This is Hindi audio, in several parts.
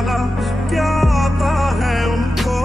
कराना क्या आता है उनको?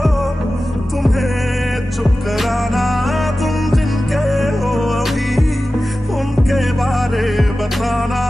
तुम्हें चुप कराना तुम जिनके हो अभी, उनके बारे बताना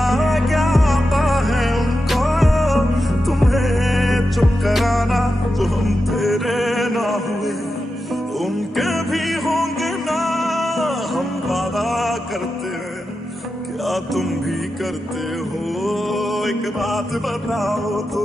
क्या आता है उनको? चुप कराना जो हम तेरे ना हुए, उनके भी होंगे ना, हम वादा करते हैं, क्या तुम भी करते हो? एक बात बताओ तो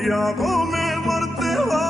यादों में मरते हो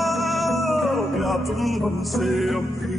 या तुम हमसे अपनी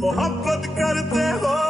मोहब्बत करते हो।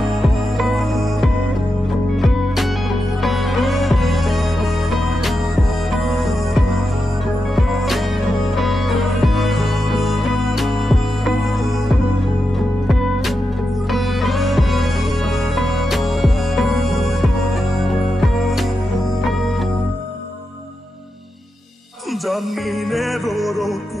जानी ने रो रो के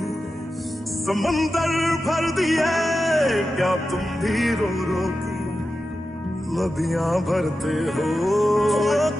समंदर भर दिए क्या तुम भी रो रो के नदियाँ भरते हो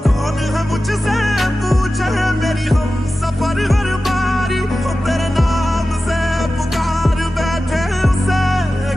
कौन है मुझसे पूछे मेरी हम सफ़र हर बारी वो तेरे नाम से पुकार बैठे उसे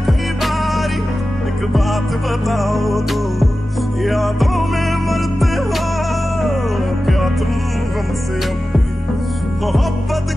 कई बारी एक बात बताओ तो यादों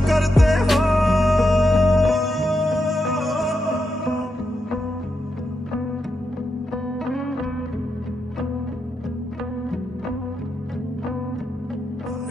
करते हो।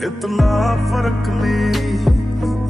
इतना फ़र्क नहीं,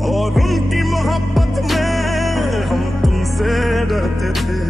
और उनकी मोहब्बत में हम तुमसे डरते थे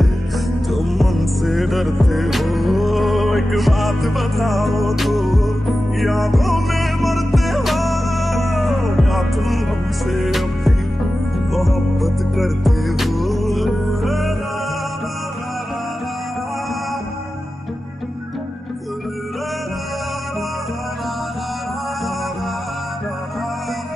तुम हमसे डरते हो। एक बात बताओ तो यादों में तुम हमसे अपनी मोहब्बत करते हो।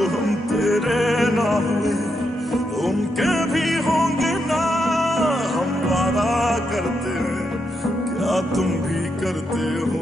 जो हम तेरे ना हुए उनके भी होंगे ना। हम वादा करते हैं, क्या तुम भी करते हो?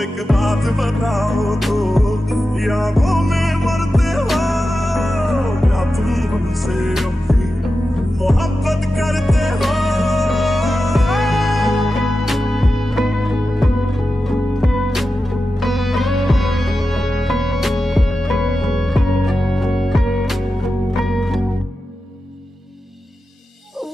एक बात बताओ तो या यादों में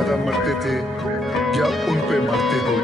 ज़्यादा मरते थे या उन पे मरते हो?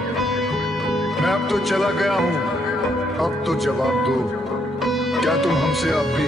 मैं अब तो चला गया हूँ, अब तो जवाब दो। क्या तुम हमसे अब भी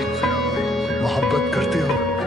मोहब्बत करते हो?